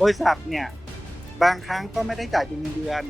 บริษัทเนี่ยบางครั้งก็ไม่ได้จ่ายเป็นเงินเดือน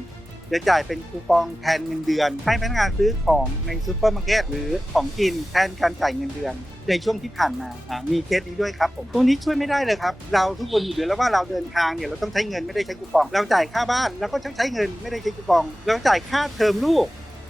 จะจ่ายเป็นคูปองแทนเงินเดือน ให้พนักงานซื้อของในซูเปอร์มาร์เก็ตหรือของกินแทนการจ่ายเงินเดือน ในช่วงที่ผ่านมามีเคสนี้ด้วยครับผมตรงนี้ช่วยไม่ได้เลยครับ เราทุกคนอยู่แล้วว่าเราเดินทางเนี่ยเราต้องใช้เงินไม่ได้ใช้คูปอง เราจ่ายค่าบ้านเราก็ต้องใช้เงินไม่ได้ใช้คูปอง เราจ่ายค่าเทอมลูก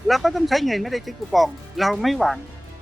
เราก็ต้องใช้เงินไม่ได้ใช้คูปอง เราไม่หวัง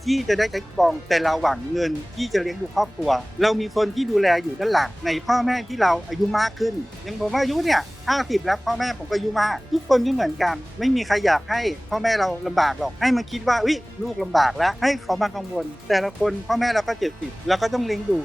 ที่จะได้ใช้กองแต่เราหวังเงินที่จะเลี้ยงดูครอบครัว เรามีคนที่ดูแลอยู่ด้านหลังในพ่อแม่ที่เราอายุมากขึ้นอย่างผมอายุเนี่ย50 แล้วพ่อแม่ผมก็อายุมาก ทุกคนก็เหมือนกัน ไม่มีใครอยากให้พ่อแม่เราลำบากหรอกให้มันคิดว่าอุ้ยลูกลำบากแล้วให้เขามากังวล แต่ละคนพ่อแม่เราก็เจ็ดสิบเราก็ต้องเลี้ยงดู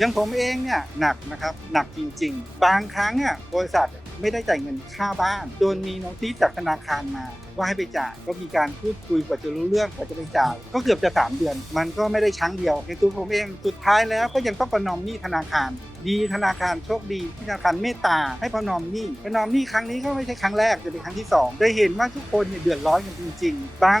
ย่างผมเองเนี่ยหนักนะครับหนักจริง ๆ บางครั้งอะบริษัทไม่ได้จ่ายเงินค่าบ้าน โดนมีโน้ติสจากธนาคารมา ว่าให้ไปจ่ายก็มีการพูดคุยกว่าจะรู้เรื่องกว่าจะไปจ่าย ก็เกือบจะสามเดือน มันก็ไม่ได้ชั้งเดียวในตัวผมเองสุดท้ายแล้วก็ยังต้องประนอมหนี้ธนาคาร ดีธนาคารโชคดีที่ธนาคารเมตตาให้ประนอมหนี้ประนอมหนี้ครั้งนี้ก็ไม่ใช่ครั้งแรกจะเป็นครั้งที่สองได้เห็นว่าทุกคนเนี่ยเดือดร้อนกันจริง ๆ บาง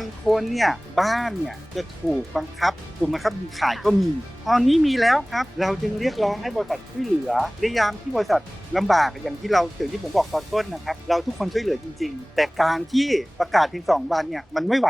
คนเนี่ยบ้านเนี่ยจะถูกบังคับกลุ่มบังคับขายก็มีตอนนี้มีแล้วครับ เราจึงเรียกร้องให้บริษัทช่วยเหลือในยามที่บริษัทลำบากอย่างที่เราอย่างที่ผมบอกตอนต้นนะครับ เราทุกคนช่วยเหลือจริง ๆ แต่การที่ประกาศเพียงสองวันเนี่ยมันไม่ไหว